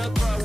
wanna grow.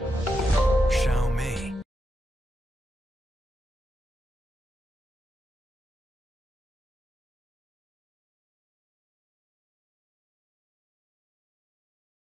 Bye.